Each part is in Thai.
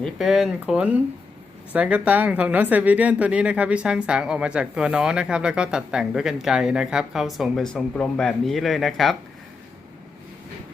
นี่เป็นขนสังกะตังของน้องไซบีเรียนตัวนี้นะครับพี่ช่างสางออกมาจากตัวน้องนะครับ แล้วก็ตัดแต่งด้วยกันไกนะครับ เข้าทรงเป็นทรงกลมแบบนี้เลยนะครับ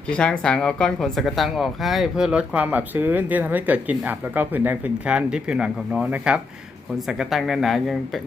พี่ช้างสางเอาก้อนขนสังกะตังออกให้เพื่อลดความอับชื้น ที่ทำให้เกิดกลิ่นอับแล้วก็ผื่นแดงผื่นคันที่ผิวหนังของน้องนะครับขนสังกะตังหนาๆยังเป็น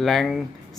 แหล่ง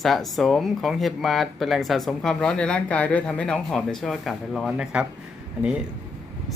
สะสมของเห็บหมาดเป็นแหล่งสะสมความร้อนในร่างกายด้วยทำให้น้องหอบในช่วงอากาศร้อนๆนะครับ อันนี้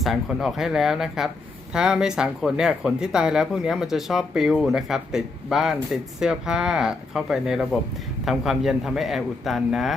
สางขนออกให้แล้วนะครับ ถ้าไม่สางขนเนี่ยขนที่ตายแล้วพวกนี้มันจะชอบปิวนะครับ ติดบ้านติดเสื้อผ้าเข้าไปในระบบทำความเย็นทำให้แอร์อุดตันนะ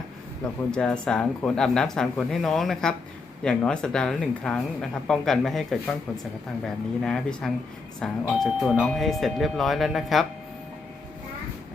เราควรจะสางขนอาบน้ำสางขนให้น้องนะครับ อย่างน้อยสัปดาห์ละหนึ่งครั้งนะครับ ป้องกันไม่ให้เกิดก้อนขนสังกะตังแบบนี้นะ พี่ช่างสางออกจากตัวน้องให้เสร็จเรียบร้อยแล้วนะครับ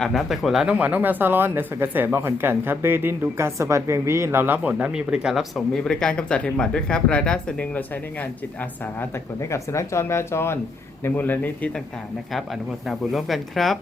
อาบน้ำแต่ขนแล้วน้องหมาน้องแมวซาลอนในสวนเกษตรบางขอนแก่นครับดื้อดินดูการสะบัดเวียงวีนเรารับหมดนะมีบริการรับส่งมีบริการกำจัดเห็บหมัดด้วยครับ รายได้ส่วนหนึ่งเราใช้ในงานจิตอาสาตัดขนให้กับสุนัขจรแมวจร ในมูลนิธิต่างๆนะครับ อนุโมทนาบุญร่วมกันครับ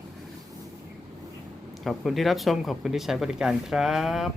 ขอบคุณที่รับชมขอบคุณที่ใช้บริการครับ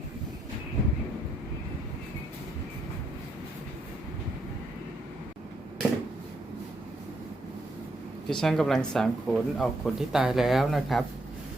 พี่ช่างกำลังสางขนเอาขนที่ตายแล้วนะครับ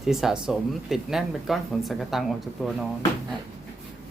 ที่สะสมติดแน่นเป็นก้อนขนสังกะตังออกจากตัวน้องนะฮะ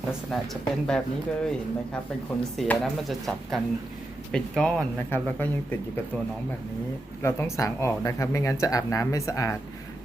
ลักษณะจะเป็นแบบนี้เลยเห็นไหมครับ เป็นขนเสียนะมันจะจับกันเป็นก้อนนะครับ แล้วก็ยังติดอยู่กับตัวน้องแบบนี้ เราต้องสางออกนะครับ ไม่งั้นจะอาบน้ำไม่สะอาด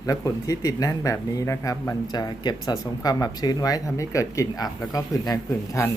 แล้วขนที่ติดแน่นแบบนี้นะครับ มันจะเก็บสะสมความอับชื้นไว้ทำให้เกิดกลิ่นอับแล้วก็ผื่นแดงผื่นคัน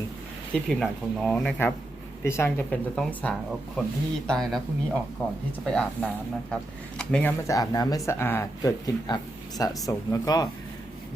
ที่ผิวหนังของน้องนะครับ ที่ช่างจะเป็นจะต้องสางเอาขนที่ตายแล้วพวกนี้ออกก่อนที่จะไปอาบน้ำนะครับ ไม่งั้นมันจะอาบน้ำไม่สะอาด เกิดกลิ่นอับสะสม แล้วก็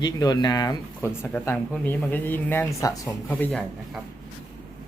ยิ่งโดนน้ำขนสังกตังพวกนี้มันก็ยิ่งแน่นสะสมเข้าไปใหญ่นะครับ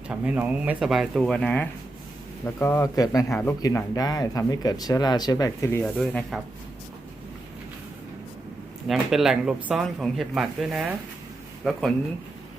ทำให้น้องไม่สบายตัวนะ แล้วก็เกิดปัญหาโรคผิวหนังได้ทำให้เกิดเชื้อราเชื้อแบคทีเรียด้วยนะครับ ยังเป็นแหล่งหลบซ่อนของเห็บหมัดด้วยนะ แล้วขน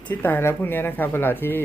ที่ตายแล้วพวกนี้นะครับ เวลาที่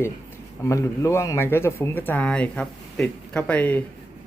มันหลุดร่วงมันก็จะฟุ้งกระจายครับ ติดเข้าไป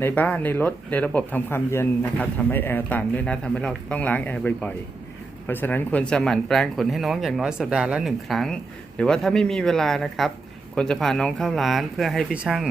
ในบ้านในรถในระบบทำความเย็นนะครับทำให้แอร์ต่างด้วยนะทำให้เราต้องล้างแอร์บ่อยๆ เพราะฉะนั้นควรจะหมั่นแปรงขนให้น้องอย่างน้อยสัปดาห์ละหนึ่งครั้ง หรือว่าถ้าไม่มีเวลานะครับควรจะพาน้องเข้าร้านเพื่อให้พี่ช่าง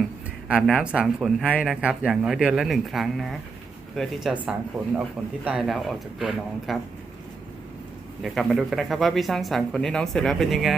อาบน้ำสางขนให้นะครับ อย่างน้อยเดือนละหนึ่งครั้งนะ เพื่อที่จะสางขนเอาขนที่ตายแล้วออกจากตัวน้องครับ เดี๋ยวกลับมาดูกันนะครับว่าพี่ช่างสางขนให้น้องเสร็จแล้วเป็นยังไง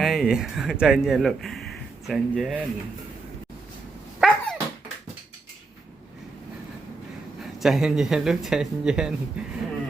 ใจเย็นลูก ใจเย็น ใจเย็นลูกใจเย็น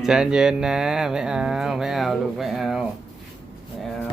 ใจเย็นนะ ไม่เอา ไม่เอาลูกไม่เอา ไม่เอา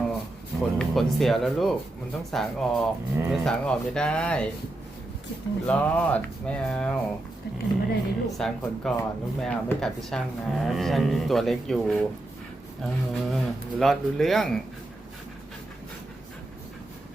ขนขนเสียแล้วลูก มันต้องสางออกไม่สางออกไม่ได้ รอด ไม่เอาไม่ได้เลยลูกสางขนก่อนลูกไม่เอาไม่กัดพี่ช่างนะพี่ช่างมีตัวเล็กอยู่ เออรอดรู้เรื่อง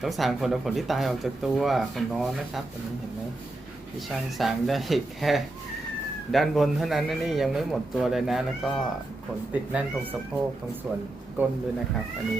ต้องสางขนเอาขนที่ตายออกจากตัวของน้องนะครับอันนี้เห็นไหมพี่ช่างสางได้แค่ด้านบนเท่านั้นนะนี่ยังไม่หมดตัวเลยนะ แล้วก็ขนติดแน่นตรงสะโพกตรงส่วนก้นด้วยนะครับ อันนี้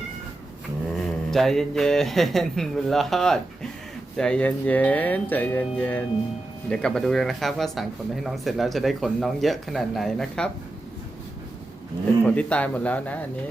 ใจเย็นๆบุญรอด ใจเย็นๆใจเย็นๆเดี๋ยวกลับมาดูกันนะครับ ว่าสางขนให้น้องเสร็จแล้วจะได้ขนน้องเยอะขนาดไหนนะครับเป็นขนที่ตายหมดแล้วนะ อันนี้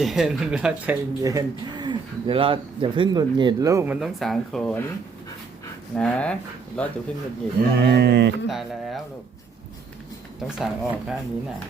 เย็นรอดใจเย็นอย่ารอดอย่าเพิ่งหงุดหงิดลูกมันต้องสางขนนะรอดจะเพิ่งหงุดหงิดนะอืมตายแล้วลูกต้องสางออกนะอันนี้น่ะ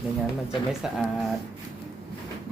ไม่งั้นมันจะไม่สะอาด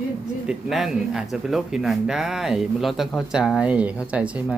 ยืดยืดติดแน่นอาจจะเป็นโรคผิวหนังได้มันเราต้องเข้าใจเข้าใจใช่ไหม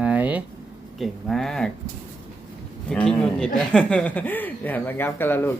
เก่งมากไม่คิดหงุดหงิดนะอย่ามางับกันละลูก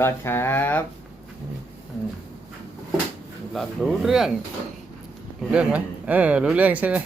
รอดครับอืม รอดรู้เรื่อง รู้เรื่องไหมเออ รู้เรื่องใช่ไหม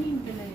นิ่งไปเลย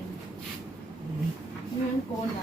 เรื่องโกนไหล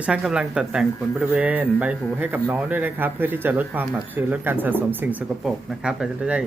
พี่ช่างกำลังตัดแต่งขนบริเวณ ใบหูให้กับน้องด้วยนะครับ เพื่อที่จะลดความอับชื้นลดการสะสมสิ่งสกปรกนะครับเราจะได้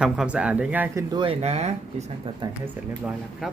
ทำความสะอาดได้ง่ายขึ้นด้วยนะพี่ช่างตัดแต่งให้เสร็จเรียบร้อยแล้วครับ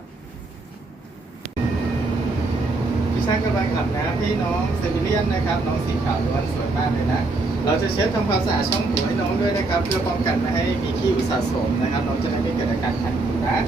พี่ช่างกำลังอาบน้ำให้น้องเซเบเลียนนะครับ น้องสีขาวล้วนสวยมากเลยนะเราจะเช็ดทำความสะอาดช่องหูให้น้องด้วยนะครับ เพื่อป้องกันไม่ให้มีขี้อุสะสมนะครับ น้องจะได้ไม่เกิดอาการคันหูนะ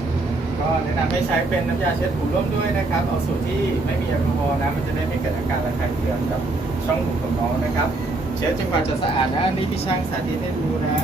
ก็แนะนำให้ใช้เป็นน้ำยาเช็ดหูร่วมด้วยนะครับ เอาสูตรที่ไม่มีแอลกอฮอล์นะ มันจะได้ไม่เกิดอาการระคายเคืองกับช่องหูของน้องนะครับ เช็ดจนกว่าจะสะอาดนะนี่พี่ช่างสาธิตให้ดูนะ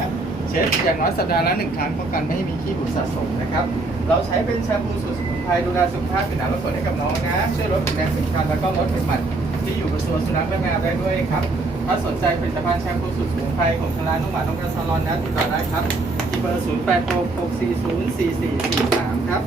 เช็ดอย่างน้อยสัปดาห์ละหนึ่งครั้งป้องกันไม่ให้มีขี้บุสะสมนะครับ เราใช้เป็นแชมพูสูตรสมุนไพรดูแลสุขภาพผิวหนังและขนให้กับน้องนะ ช่วยลดผื่นแดงสิวคันแล้วก็ลดเป็นหมันที่อยู่บนตัวสุนัขและแมวได้ด้วยครับ ถ้าสนใจผลิตภัณฑ์แชมพูสูตรสมุนไพรของทางร้านน้องหมาน้องกระซาลอนนะติดต่อได้ครับ เบอร์ 0 8 6 6 4 0 4 4 4 3 ครับ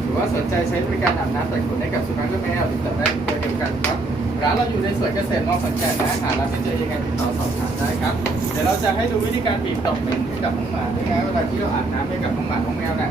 หรือว่าสนใจใช้บริการอาบน้ำแต่งขนให้กับสุนัขและแมวติดต่อได้เบอร์เดียวกันครับ ร้านเราอยู่ในสวนเกษตรมอขอนแก่นนะหาร้านไม่เจอยังไงติดต่อสอบถามได้ครับ เดี๋ยวเราจะให้ดูวิธีการบีบตอกเหม็นให้กับน้องหมาด้วยนะเวลาที่เราอาบน้ำให้กับน้องหมาน้องแมวเนี่ย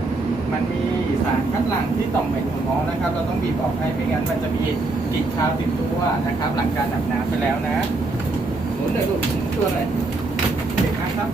มันมีสารคัดหลั่งที่ต่อมเหม็นของน้องนะครับ เราต้องบีบออกให้ไม่งั้นมันจะมีกลิ่นคาวติดตัวนะครับ หลังการอาบน้ำไปแล้วนะหมุนเลยลูกหมุนตัวหน่อยเด็กมากครับ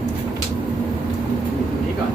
นี้ก่อน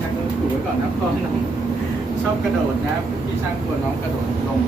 ช่างต้องถูไว้ก่อนนะเพราะน้องชอบกระโดดนะพี่ช่างกลัวน้องกระโดดลง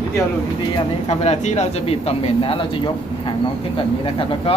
นิดเดียวหลุดดีๆอันนี้ครับเวลาที่เราจะบีบต่อมเหม็นนะ เราจะยกหางน้องขึ้นแบบนี้นะครับ แล้วก็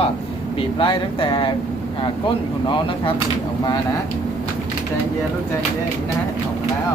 บีบไล่ตั้งแต่ก้นของน้องนะครับออกมานะใจเย็นลูกใจเย็นอย่างนี้นะฮะออกมาแล้ว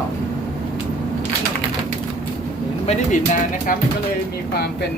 ไม่ได้บีบนานนะครับ มันก็เลยมีความเป็น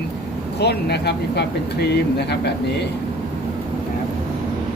ข้นนะครับ มีความเป็นครีมนะครับแบบนี้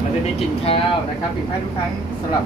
มันจะมีกลิ่นคาวนะครับบีบให้ทุกครั้งสำหรับ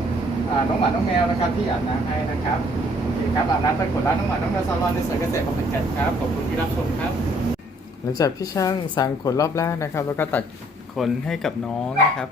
น้องหมาน้องแมวนะครับ ที่อาบน้ำให้นะครับโอเคครับอาบน้ำไปกดร้านน้องหมาน้องแมวซาลอนในสวนเกษตรบำเพ็ญกันครับขอบคุณที่รับชมครับ หลังจากพี่ช่างสั่งขนรอบแรกนะครับ แล้วก็ตัดขนให้กับน้องนะครับ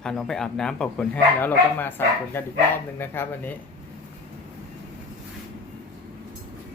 พาน้องไปอาบน้ำเป่าขนแห้งแล้วเราก็มาสั่งขนกันอีกรอบหนึ่งนะครับวันนี้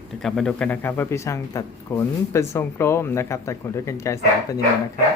เดี๋ยวกลับมาดูกันนะครับ ว่าพี่ช่างตัดขนเป็นทรงกลมนะครับ ตัดขนด้วยกรรไกรสายเป็นยังไงนะครับ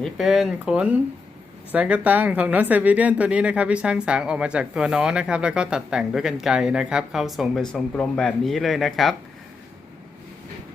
นี่เป็นขนแสงกตังของน้องไซบีเรียนตัวนี้นะครับพี่ช่างสางออกมาจากตัวน้องนะครับ แล้วก็ตัดแต่งด้วยกันไกนะครับ เข้าทรงเป็นทรงกลมแบบนี้เลยนะครับ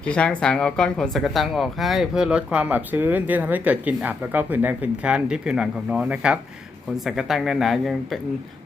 พี่ช่างสางเอาก้อนขนสังกตังออกให้เพื่อลดความอับชื้น ที่ทำให้เกิดกลิ่นอับแล้วก็ผื่นแดงผื่นคันที่ผิวหนังของน้องนะครับขนสังกตังหนาๆยังเป็น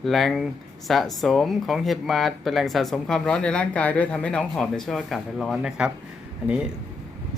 แหล่งสะสมของเห็บหมาดเป็นแหล่งสะสมความร้อนในร่างกายด้วยทำให้น้องหอบในช่วงอากาศร้อนนะครับ อันนี้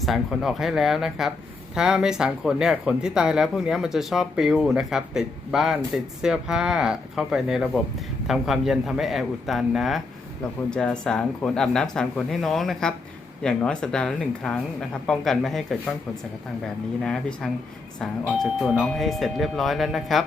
สางขนออกให้แล้วนะครับ ถ้าไม่สางขนเนี่ยขนที่ตายแล้วพวกนี้มันจะชอบปิวนะครับ ติดบ้านติดเสื้อผ้าเข้าไปในระบบทำความเย็นทำให้แอร์อุดตันนะ เราควรจะสางขนอาบน้ำสางขนให้น้องนะครับ อย่างน้อยสัปดาห์ละหนึ่งครั้งนะครับ ป้องกันไม่ให้เกิดก้อนขนสังกะตังแบบนี้นะ พี่ช่างสางออกจากตัวน้องให้เสร็จเรียบร้อยแล้วนะครับ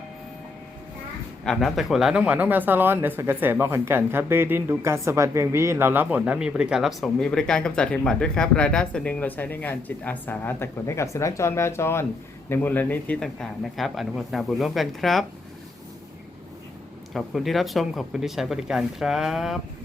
อาบน้ำแต่ขนร้านน้องหมาน้องแมวซาลอนในสวนเกษตรบางขอนแก่นครับดื้อดินดูการสะบัดเวียงวีนเรารับหมดนะมีบริการรับส่งมีบริการกำจัดเห็บหมัดด้วยครับ รายได้ส่วนหนึ่งเราใช้ในงานจิตอาสาแต่ขนให้กับสุนัขจรแมวจร ในมูลนิธิต่างๆนะครับอนุโมทนาบุญร่วมกันครับ ขอบคุณที่รับชมขอบคุณที่ใช้บริการครับ